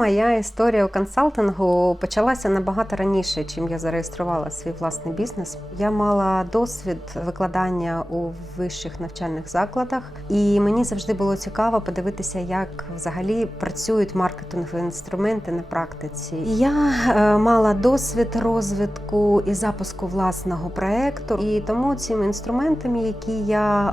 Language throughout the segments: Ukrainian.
моя історія у консалтингу почалася набагато раніше, чим я зареєструвала свій власний бізнес. Я мала досвід викладання у вищих навчальних закладах, і мені завжди було цікаво подивитися, як взагалі працюють маркетингові інструменти на практиці. І я е, мала досвід розвитку і запуску власного проекту, і тому цими інструментами, які я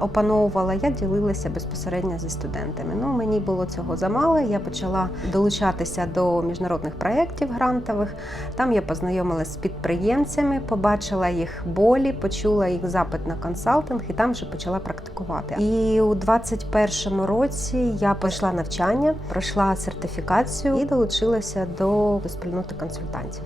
опановувала, я ділилася безпосередньо зі студентами. Ну мені було цього замало. Я почала долучатися до міжнародних проєктів грантових. Там я познайомилася з підприємцями, побачила їх болі, почула їх запит на консалтинг і там вже почала практикувати. І у 21-му році я пройшла навчання, пройшла сертифікацію і долучилася до спільноти консультантів.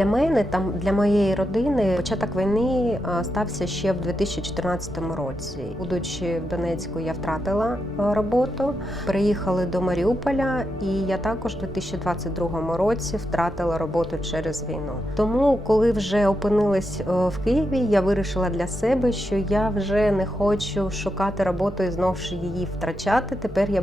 Для мене там для моєї родини початок війни стався ще в 2014 році. Будучи в Донецьку, я втратила роботу. Приїхали до Маріуполя, і я також у 2022 році втратила роботу через війну. Тому, коли вже опинилась е, в Києві, я вирішила для себе, що я вже не хочу шукати роботу і знову ж її втрачати. Тепер я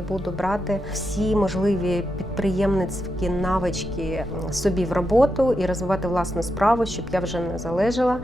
буду брати всі можливі підприємницькі навички собі в роботу і розвивати власну справу, щоб я вже не залежала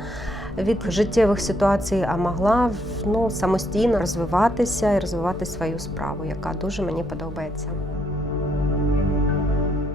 від життєвих ситуацій, а могла ну, самостійно розвиватися і розвивати свою справу, яка дуже мені подобається.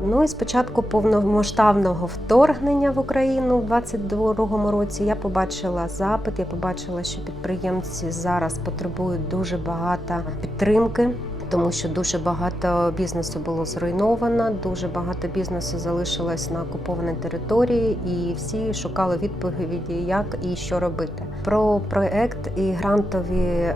Ну і спочатку повномасштабного вторгнення в Україну в 22-му році я побачила запит. Я побачила, що підприємці зараз потребують дуже багато підтримки. Тому що дуже багато бізнесу було зруйновано, дуже багато бізнесу залишилось на окупованій території, і всі шукали відповіді, як і що робити. Про проект і грантові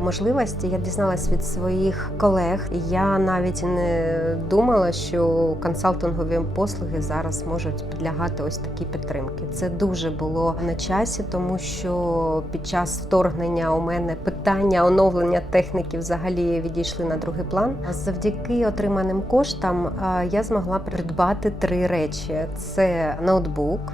можливості я дізналась від своїх колег. Я навіть не думала, що консалтингові послуги зараз можуть підлягати ось такі підтримки. Це дуже було на часі, тому що під час вторгнення у мене питання оновлення техніки взагалі відійшли на другий план. Завдяки отриманим коштам я змогла придбати три речі: це ноутбук,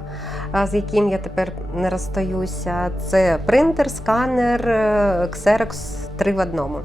з яким я тепер не розстаюся. Це принтер, сканер, е, Xerox три в одному.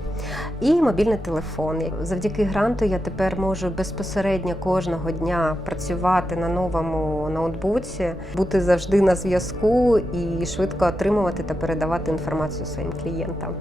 І мобільний телефон. Завдяки гранту я тепер можу безпосередньо кожного дня працювати на новому ноутбуці, бути завжди на зв'язку і швидко отримувати та передавати інформацію своїм клієнтам.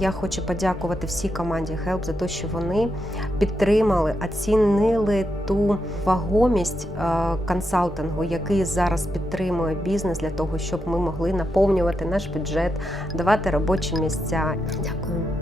Я хочу подякувати всій команді Help за те, що вони підтримали, оцінили ту вагомість е, консалтингу, який зараз підтримує бізнес для того, щоб ми могли наповнювати наш бюджет, давати робочі місця. Дякую.